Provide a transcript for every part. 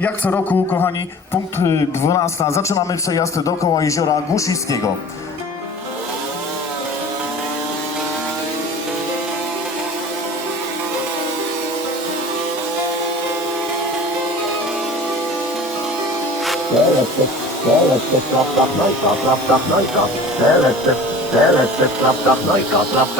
jak co roku, kochani, punkt y, 12. Zaczynamy przejazd dookoła jeziora Głuszyńskiego.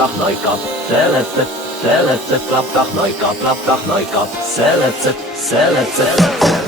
Hnojka. Selektyw, selektyw, klapka, hnojka, klapka, hnojka. Selektyw, selektyw.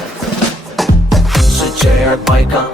Życie jak bajka,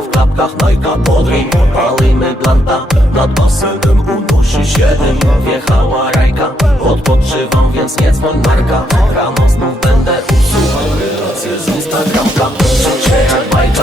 w klapkach, nojka podrim Palimy blanta, nad basenem unosi się dym. Wjechała rajka, odpoczywam, więc nie dzwoń marka. Rano znów będę usuwał relacje z Instagramka. Życie jak bajka,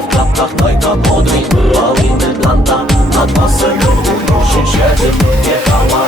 w klapkach, nojka podrim Palimy blanta, nad basenem unosi się dym. Wjechała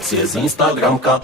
relacje z Instagramka.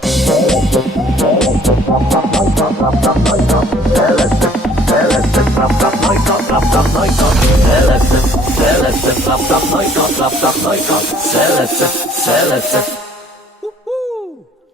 Selektyw, selektyw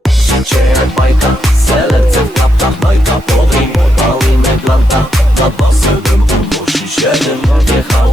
Życie jak bajka, selekcja w klapkach, bajka podrim Palimy blanta, nad basenem unosi się dym Wjechała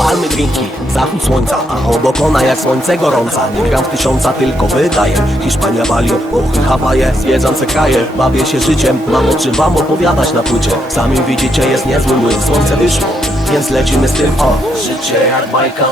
Palmy drinki, zachód słońca A obok ona jak słońce gorąca. Nie gram w tysiąca, tylko wydaję Hiszpania, Bali, Włochy, Hawaje Zwiedzam se kraje, bawię się życiem Mam o czym wam opowiadać na płycie. Sami widzicie, jest niezły młyn Słońce wyszło, więc lecimy z tym O, życie jak bajka.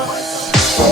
Co?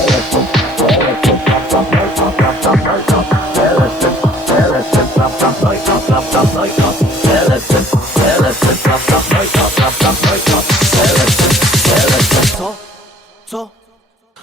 Co?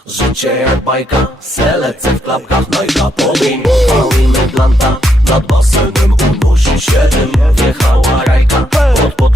Życie jak bajka, selekcja w klapkach, nojka podrim Palimy blanta, nad basenem unosi się dym Wjechała rajka, odpoczywam,